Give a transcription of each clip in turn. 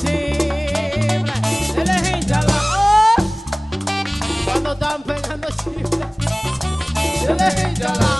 chifles, se la. Cuando están pegando chifles, se les hincha la.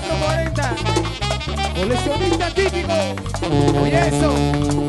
440. Coleccionista típico. Oye eso.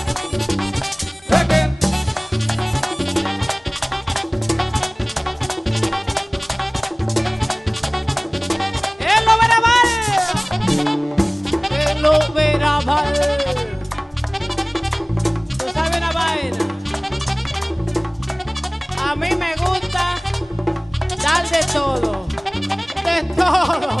Todo.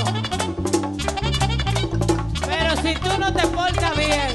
Pero si tú no te portas bien,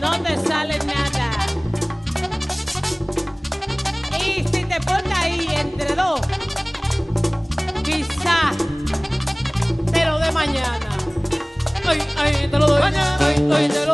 no te sale nada. Y si te portas ahí entre dos, quizás te lo de mañana. Ay, ay, te lo doy mañana. Ay, ay, te lo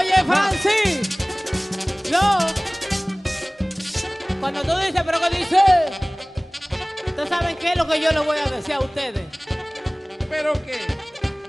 Oye, Francis, yo, cuando tú dices, pero que dices, ustedes saben qué es lo que yo les voy a decir a ustedes. ¿Pero qué?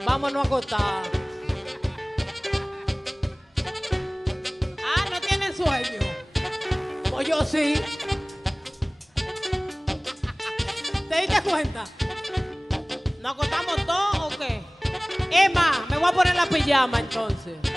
Vámonos a acostar. Ah, no tienen sueño. Pues yo sí. ¿Te diste cuenta? ¿Nos acostamos todos o qué? Más, me voy a poner la pijama entonces.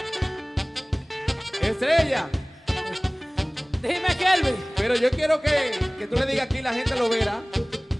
Estrella. Dime, Kelvin. Pero yo quiero que, que tú le digas aquí, la gente lo verá.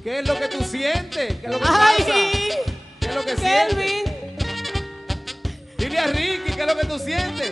¿Qué es lo que tú sientes? ¿Qué es lo que Ay, pasa? ¿Qué es lo que Kelvin. Dile a Ricky, ¿qué es lo que tú sientes?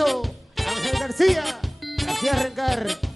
Ángel García, García Rengar.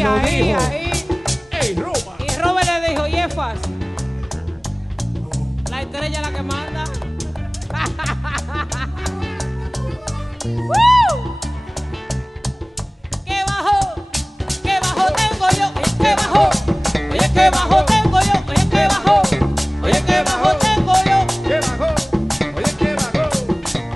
Y Robert le dijo, Jefas, la estrella es la que manda.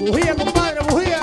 Bujía, compadre, bujía.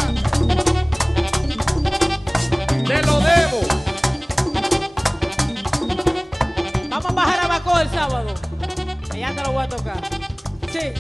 Te lo debo. Vamos a bajar a Bacó el sábado. Y ya te lo voy a tocar. Sí.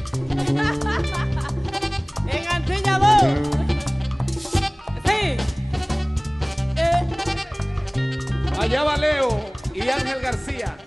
en Antilla Sí. Eh. Allá va Leo y Ángel García.